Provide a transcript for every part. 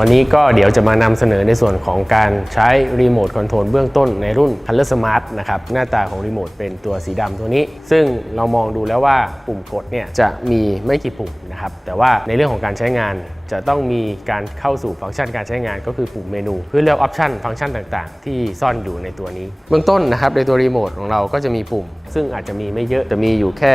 วันนี้ก็เดี๋ยวจะมานำเสนอในส่วนของการใช้รีโมทคอนโทรลเบื้องต้นในรุ่น Color Smart นะครับหน้าตาของรีโมทเป็นตัวสีดำตัวนี้ ซึ่งเรามองดูแล้วว่าปุ่มกดเนี่ยจะมีไม่กี่ปุ่มนะครับแต่ว่าในเรื่องของการใช้งานจะต้องมีการเข้าสู่ฟังก์ชันการใช้งานก็คือปุ่มเมนู เพื่อเลือกออปชันฟังก์ชันต่างๆ ที่ซ่อนอยู่ในตัวนี้ เบื้องต้นนะครับในตัวรีโมทของเราก็จะมีปุ่ม ซึ่งอาจจะมีไม่เยอะจะมีอยู่แค่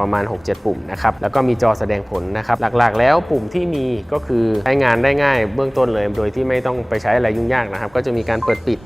ประมาณ 6-7 ปุ่มนะครับแล้วก็มีจอแสดงผลนะครับหลักๆ แล้วปุ่มที่มีก็คือใช้งานได้ง่าย เบื้องต้นเลย โดยที่ไม่ต้องไปใช้อะไรยุ่งยากนะครับ ก็จะมีการเปิดปิด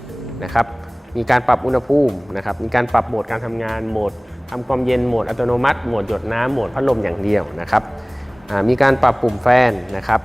นะครับมีการปรับอุณหภูมินะครับมีการปรับโหมดการทำงานโหมดทำความเย็นโหมดอัตโนมัติโหมดหยดน้ำโหมดพัดลมอย่างเดียวนะครับ มีการปรับปุ่มแฟนนะครับ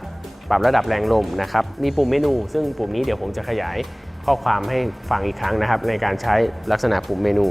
ปรับระดับแรงลมนะครับมีปุ่มเมนู ซึ่งปุ่มนี้เดี๋ยวผมจะขยายข้อความให้ฟังอีกครั้งนะครับ ในการใช้ลักษณะปุ่มเมนู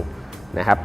นะครับ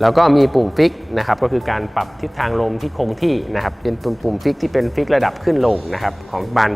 แล้วก็มีปุ่มฟิกนะครับก็คือการปรับทิศทางลมที่คงที่นะครับเป็นปุ่มปุ่มฟิกที่เป็นฟิกระดับขึ้นลงนะครับของบาน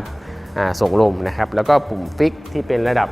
ส่งลมนะครับแล้วก็ปุ่มฟิกที่เป็นระดับ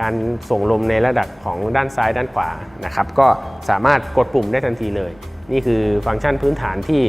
การส่งลมในระดับของด้านซ้ายด้านขวานะครับก็สามารถกดปุ่มได้ทันทีเลย นี่คือฟังก์ชันพื้นฐานที่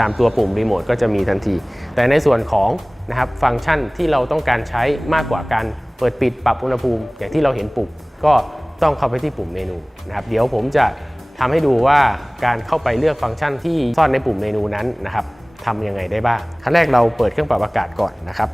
ตามตัวปุ่มรีโมทก็จะมีทันที แต่ในส่วนของนะครับฟังก์ชันที่เราต้องการใช้มากกว่าการเปิดปิดปรับอุณหภูมิ อย่างที่เราเห็นปุ่มก็ต้องเข้าไปที่ปุ่มเมนูนะครับเดี๋ยวผมจะทำให้ดูว่าการเข้าไปเลือกฟังก์ชันที่ซ่อนในปุ่มเมนูนั้นนะครับทำยังไงได้บ้างขั้นแรกเราเปิดเครื่องปรับอากาศก่อนนะครับ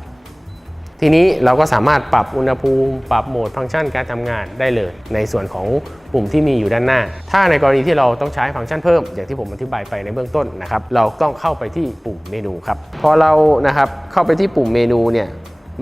ทีนี้เราก็สามารถปรับอุณหภูมิ ปรับโหมดฟังก์ชันการทำงานได้เลย ในส่วนของปุ่มที่มีอยู่ด้านหน้า ถ้าในกรณีที่เราต้องใช้ฟังก์ชันเพิ่ม อย่างที่ผมอธิบายไปในเบื้องต้นนะครับ เราต้องเข้าไปที่ปุ่มเมนูครับ พอเรานะครับเข้าไปที่ปุ่มเมนูเนี่ย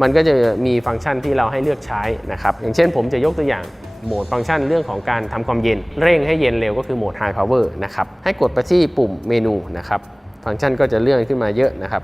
มันก็จะมีฟังก์ชันที่เราให้เลือกใช้นะครับ อย่างเช่น ผมจะยกตัวอย่างโหมดฟังก์ชันเรื่องของการทำความเย็น เร่งให้เย็นเร็วก็คือโหมด High Power นะครับ ให้กดไปที่ปุ่มเมนูนะครับ ฟังก์ชันก็จะเลื่อนขึ้นมาเยอะนะครับ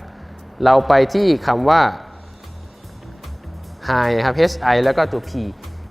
เราไปที่คำว่า High นะครับ HI แล้วก็ตัว P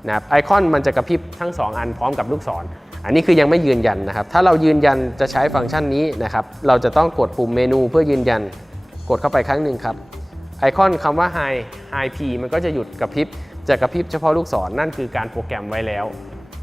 นะครับไอคอนมันจะกระพริบทั้ง 2 อันพร้อมกับลูกศร อันนี้คือยังไม่ยืนยันนะครับ ถ้าเรายืนยันจะใช้ฟังก์ชันนี้นะครับ เราจะต้องกดปุ่มเมนูเพื่อยืนยัน กดเข้าไปครั้งหนึ่งครับ ไอคอนคำว่า High High P มันก็จะหยุดกระพริบ จะกระพริบเฉพาะลูกศรนั่นคือการโปรแกรมไว้แล้ว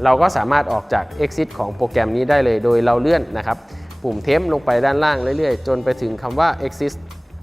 เราก็สามารถออกจาก Exit ของโปรแกรมนี้ได้เลย โดยเราเลื่อนนะครับปุ่มเทมลงไปด้านล่างเรื่อยๆ จนไปถึงคำว่า Exit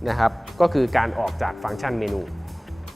นะครับ ก็คือการออกจากฟังก์ชันเมนู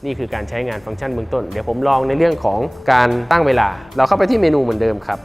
นี่คือการใช้งานฟังก์ชันเบื้องต้น เดี๋ยวผมลองในเรื่องของการตั้งเวลา เราเข้าไปที่เมนูเหมือนเดิมครับ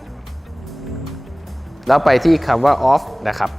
แล้วไปที่คำว่า off นะครับ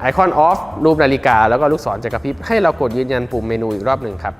ไอคอน off รูปนาฬิกา แล้วก็ลูกศรจะกระพริบ ให้เรากดยืนยันปุ่มเมนูอีกรอบหนึ่งครับ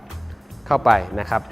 เข้าไปนะครับ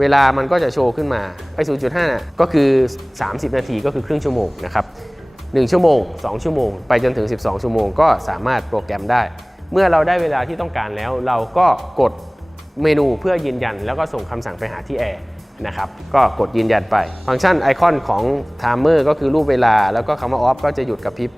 เวลามันก็จะโชว์ขึ้นมาไอ0.5น่ะก็คือ 30 นาทีก็คือครึ่งชั่วโมงนะครับ1ชั่วโมง 2 ชั่วโมง ไปจนถึง 12 ชั่วโมงก็สามารถโปรแกรมได้ เมื่อเราได้เวลาที่ต้องการแล้ว เราก็กด เมนูเพื่อยืนยัน แล้วก็ส่งคำสั่งไปหาที่แอร์นะครับก็กดยืนยันไป ฟังก์ชันไอคอนของ timer ก็คือรูปเวลา แล้วก็คำว่า off ก็จะหยุดกระพริบ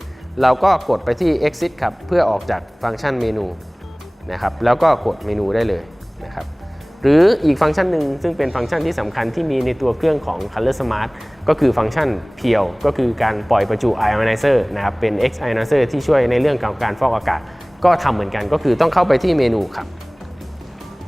เราก็กดไปที่ exit ครับเพื่อออกจากฟังก์ชันเมนูนะครับแล้วก็กดเมนูได้เลยนะครับหรืออีกฟังก์ชันหนึ่งซึ่งเป็นฟังก์ชันที่สำคัญที่มีในตัวเครื่องของ Color Smart ก็คือฟังก์ชันเพียว ก็คือการปล่อยประจุ Ionizer นะครับเป็น X Ionizer ที่ช่วยในเรื่องของการฟอกอากาศ ก็ทำเหมือนกันก็คือต้องเข้าไปที่เมนูครับ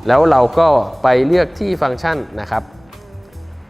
แล้วเราก็ไปเลือกที่ฟังก์ชันนะครับ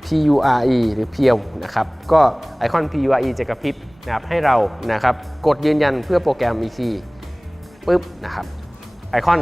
PURE หรือ p u r นะครับ ก็ไอคอน PURE จะกระพริบนะครับให้เรานะครับกดยืนยันเพื่อโปรแกรมอีกทีปุ๊บนะครับไอคอน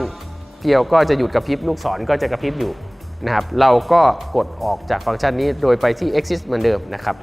เพียวก็จะหยุดกระพริบลูกศรก็จะกระพริบอยู่นะครับ เราก็กดออกจากฟังก์ชันนี้โดยไปที่ Exit เหมือนเดิมนะครับ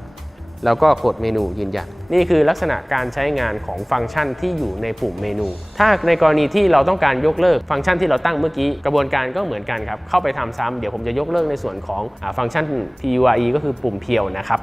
แล้วก็กดเมนูยืนยัน นี่คือลักษณะการใช้งานของฟังก์ชันที่อยู่ในปุ่มเมนู ถ้าในกรณีที่เราต้องการยกเลิกฟังก์ชันที่เราตั้งเมื่อกี้ กระบวนการก็เหมือนกันครับ เข้าไปทำซ้ำเดี๋ยวผมจะยกเลิกในส่วนของอฟังก์ชัน PURE ก็คือปุ่มเพียวนะครับ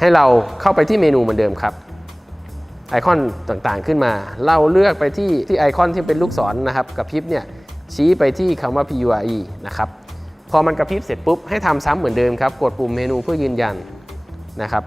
ให้เราเข้าไปที่เมนูเหมือนเดิมครับไอคอนต่างๆขึ้นมา เราเลือกไปที่ที่ไอคอนที่เป็นลูกศรนะครับกับพริบเนี่ยชี้ไปที่คำว่า PURE นะครับพอมันกระพริบเสร็จปุ๊บให้ทำซ้ำเหมือนเดิมครับกดปุ่มเมนูเพื่อยืนยันนะครับ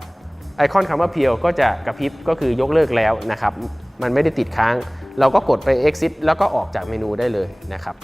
ไอคอนคำว่าเพียวก็จะกระพริบก็คือยกเลิกแล้วนะครับ มันไม่ได้ติดค้าง เราก็กดไป exit แล้วก็ออกจากเมนูได้เลยนะครับ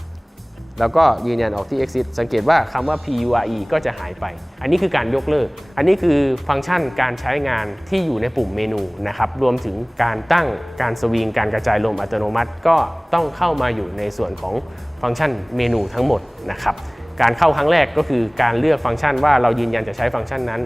แล้วก็ยืนยันออกที่ exit สังเกตว่าคำว่า PURE ก็จะหายไป อันนี้คือการยกเลิก อันนี้คือฟังก์ชันการใช้งานที่อยู่ในปุ่มเมนูนะครับ รวมถึงการตั้งการสวิงการกระจายลมอัตโนมัติ ก็ต้องเข้ามาอยู่ในส่วนของฟังก์ชันเมนูทั้งหมดนะครับการเข้าครั้งแรกก็คือการเลือกฟังก์ชันว่าเรายืนยันจะใช้ฟังก์ชันนั้น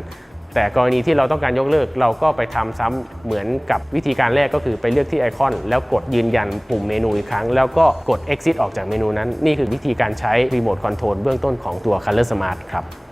แต่กรณีที่เราต้องการยกเลิก เราก็ไปทำซ้ำเหมือนกับวิธีการแรกก็คือไปเลือกที่ไอคอน แล้วกดยืนยันปุ่มเมนูอีกครั้ง แล้วก็กด exit ออกจากเมนูนั้น นี่คือวิธีการใช้รีโมทคอนโทรลเบื้องต้นของตัว Color Smart ครับ